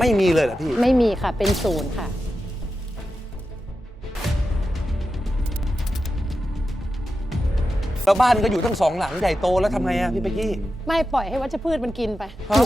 ไม่มีเลยเหรอพี่ ไม่มีค่ะเป็นศูนย์ค่ะ แล้วบ้านก็อยู่ทั้งสองหลังใหญ่โตแล้วทำไงอะพี่เป๊กกี้ ไม่ปล่อยให้วัชพืชมันกินไป ฮะ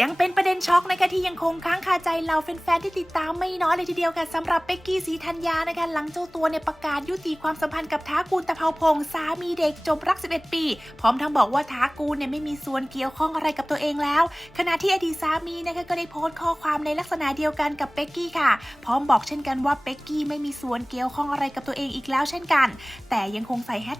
ยังเป็นประเด็นช็อกนะคะที่ยังคงค้างคาใจเราแฟนๆที่ติดตามไม่น้อยเลยทีเดียวค่ะสำหรับเป็กกี้สีธัญญานะคะหลังเจ้าตัวเนี่ยประกาศยุติความสัมพันธ์กับท้ากูลตะเภาพงศ์สามีเด็กจบรัก 11 ปี พร้อมทั้งบอกว่าท้ากูลเนี่ยไม่มีส่วนเกี่ยวข้องอะไรกับตัวเองแล้ว ขณะที่อดีตสามีนะคะก็ได้โพสต์ข้อความในลักษณะเดียวกันกับเป็กกี้ค่ะ พร้อมบอกเช่นกันว่าเป็กกี้ไม่มีส่วนเกี่ยวข้องอะไรกับตัวเองอีกแล้วเช่นกัน แต่ยังคงใส่แฮช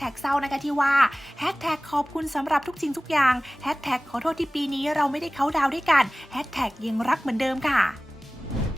แท็กเศร้านะคะที่ว่าแฮชแท็กขอบคุณสำหรับทุกสิ่งทุกอย่างแฮชแท็กขอโทษที่ปีนี้เราไม่ได้เขาดาวด้วยกันแฮชแท็กยังรักเหมือนเดิมค่ะ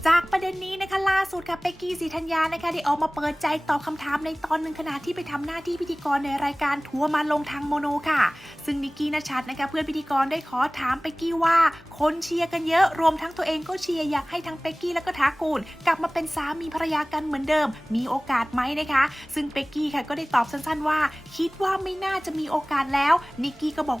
จากประเด็นนี้นะคะล่าสุดค่ะเป็กกี้สีธัญญานะคะได้ออกมาเปิดใจตอบคำถามในตอนหนึ่งขณะที่ไปทำหน้าที่พิธีกรในรายการทัวร์มาลงทางโมโนค่ะ ซึ่งนิกกี้นชัดนะคะเพื่อนพิธีกรได้ขอถามเป็กกี้ว่าคนเชียร์กันเยอะรวมทั้งตัวเองก็เชียร์อยากให้ทั้งเป็กกี้และก็ทากูล กลับมาเป็นสามีภรรยากันเหมือนเดิม มีโอกาสไหมนะคะ ซึ่งเป็กกี้ค่ะก็ได้ตอบสั้นๆว่า คิดว่าไม่น่าจะมีโอกาสแล้วนิกกี้ก็บอก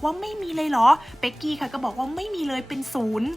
ว่าไม่มีเลยเหรอเป็กกี้ค่ะก็บอกว่าไม่มีเลยเป็นศูนย์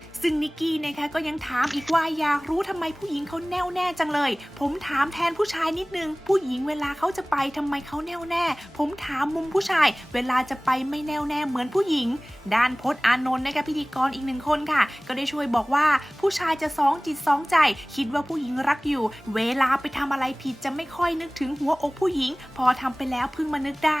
ซึ่งนิกกี้นะคะก็ยังถามอีกว่าอยากรู้ทำไมผู้หญิงเขาแน่วแน่จังเลย ผมถามแทนผู้ชายนิดนึง ผู้หญิงเวลาเขาจะไปทำไมเขาแน่วแน่ ผมถามมุมผู้ชาย เวลาจะไปไม่แน่วแน่เหมือนผู้หญิง ด้านพจน์อานนท์นะคะพิธีกรอีกหนึ่งคนค่ะ ก็ได้ช่วยบอกว่าผู้ชายจะสองจิตสองใจ คิดว่าผู้หญิงรักอยู่ เวลาไปทำอะไรผิดจะไม่ค่อยนึกถึงหัวอกผู้หญิง พอทำไปแล้วเพิ่งมานึกได้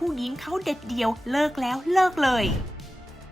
ผู้หญิงเขาเด็ดเดี่ยวเลิกแล้วเลิกเลย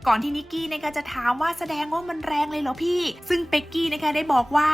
ก่อนที่นิกกี้นะคะจะถามว่าแสดงว่ามันแรงเลยเหรอพี่ ซึ่งเป็กกี้นะคะได้บอกว่า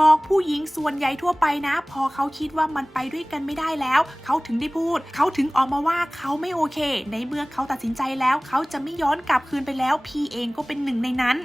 บอกผู้หญิงส่วนใหญ่ทั่วไปนะ พอเขาคิดว่ามันไปด้วยกันไม่ได้แล้ว เขาถึงได้พูด เขาถึงออกมาว่าเขาไม่โอเค ในเมื่อเขาตัดสินใจแล้ว เขาจะไม่ย้อนกลับคืนไปแล้ว พี่เองก็เป็นหนึ่งในนั้น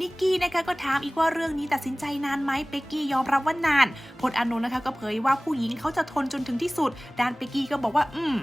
นิกกี้นะคะก็ถามอีกว่าเรื่องนี้ตัดสินใจนานไหมเป็กกี้ยอมรับว่านานพลอานนท์นะคะก็เผยว่าผู้หญิงเขาจะทนจนถึงที่สุด ดานเป็กกี้ก็บอกว่า อืม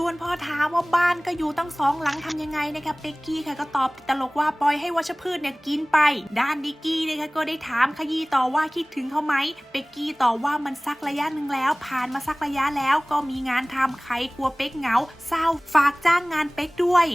ส่วนพอถามว่าบ้านก็อยู่ตั้งสองหลังทำยังไงนะคะเป็กกี้ค่ะก็ตอบตลกว่าปล่อยให้วัชพืชเนี่ยกินไป ด้านดิกกี้นะคะก็ได้ถามขยี้ต่อว่าคิดถึงเขาไหมเป็กกี้ตอบว่ามันสักระยะหนึ่งแล้ว ผ่านมาสักระยะแล้วก็มีงานทำใครกลัวเป็กเหงาเศร้าฝากจ้างงานเป็กด้วย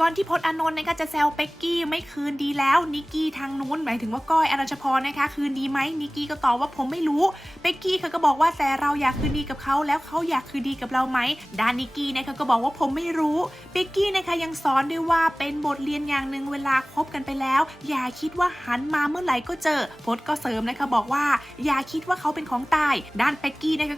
ก่อนที่พจน์อานนท์นะคะจะแซวเป็กกี้ไม่คืนดีแล้วนิกกี้ทางนู้นหมายถึงว่าก้อยอรัชพรนะคะ คืนดีไหมนิกกี้ก็ตอบว่าผมไม่รู้เป็กกี้เขาก็บอกว่าแต่เราอยากคืนดีกับเขาแล้วเขาอยากคืนดีกับเราไหมด้านนิกกี้นะคะก็บอกว่าผมไม่รู้เป็กกี้นะคะยังสอนด้วยว่าเป็นบทเรียนอย่างหนึ่งเวลาคบกันไปแล้ว อย่าคิดว่าหันมาเมื่อไหร่ก็เจอพจน์ก็เสริมนะคะบอกว่า อย่าคิดว่าเขาเป็นของตาย ด้านเป็กกี้นะคะ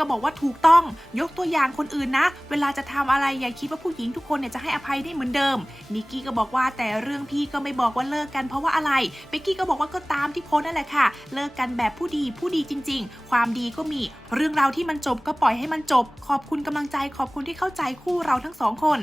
ก็บอกว่าถูกต้อง ยกตัวอย่างคนอื่นนะ เวลาจะทำอะไรอย่าคิดว่าผู้หญิงทุกคนเนี่ยจะให้อภัยได้เหมือนเดิมนิกกี้ก็บอกว่าแต่เรื่องพี่ก็ไม่บอกว่าเลิกกันเพราะว่าอะไรเบกกี้ก็บอกว่าก็ตามที่โพสนั่นแหละค่ะ เลิกกันแบบผู้ดีผู้ดีจริง ๆ ความดีก็มี เรื่องราวที่มันจบก็ปล่อยให้มันจบ ขอบคุณกำลังใจขอบคุณที่เข้าใจคู่เราทั้งสองคน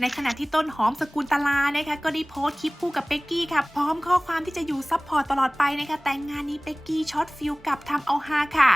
ในขณะที่ต้นหอมสกุลตลานะคะก็ได้โพสต์คลิปคู่กับเป็กกี้ค่ะพร้อมข้อความที่จะอยู่ซับพอร์ตตลอดไปนะคะแต่งงานนี้เป็กกี้ช็อตฟิลกับทำเอาฮาค่ะ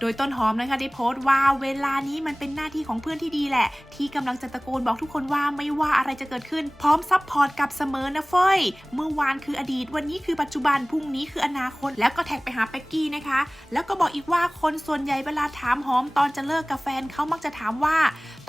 โดยต้นหอมนะคะได้โพสต์ว่าเวลานี้มันเป็นหน้าที่ของเพื่อนที่ดีแหละ ที่กำลังจะตะโกนบอกทุกคนว่าไม่ว่าอะไรจะเกิดขึ้น พร้อมซับพอร์ตกับเสมอนะเฟยเมื่อวานคืออดีต วันนี้คือปัจจุบันพรุ่งนี้คืออนาคต แล้วก็แท็กไปหาเป็กกี้นะคะ แล้วก็บอกอีกว่าคนส่วนใหญ่เวลาถามหอมตอนจะเลิกกับแฟนเขามักจะถามว่า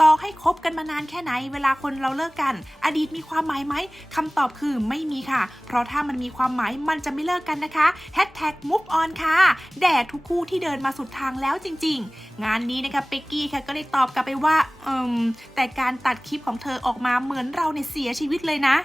ต่อให้คบกันมานานแค่ไหน เวลาคนเราเลิกกัน อดีตมีความหมายไหมคำตอบคือไม่มีค่ะ เพราะถ้ามันมีความหมายมันจะไม่เลิกกันนะคะแฮชแท็กมุฟออนค่ะ แด่ทุกคู่ที่เดินมาสุดทางแล้วจริง ๆ งานนี้นะคะเป็กกี้ค่ะก็ได้ตอบกลับไปว่าเอืมแต่การตัดคลิปของเธอออกมาเหมือนเราเนี่ยเสียชีวิตเลยนะ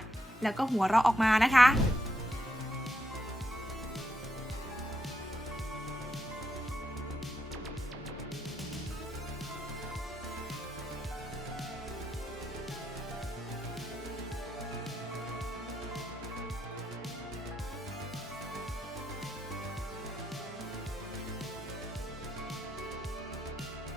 แล้วก็หัวเราะออกมานะคะ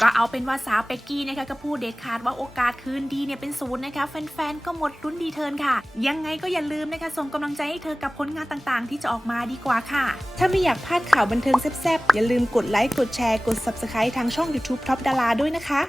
ก็เอาเป็นว่าสาวเป็กกี้นะคะก็พูดเด็ดขาดว่าโอกาสคืนดีเนี่ยเป็นศูนย์นะคะ แฟนๆ ก็หมดรุ้นดีเทิร์นค่ะ ยังไงก็อย่าลืมนะคะส่งกำลังใจให้เธอกับผลงานต่างๆ ที่จะออกมาดีกว่าค่ะ ถ้าไม่อยากพลาดข่าวบันเทิงแซ่บๆ อย่าลืมกดไลค์กดแชร์กด Subscribe ทางช่อง YouTube Top ดาราด้วยนะคะ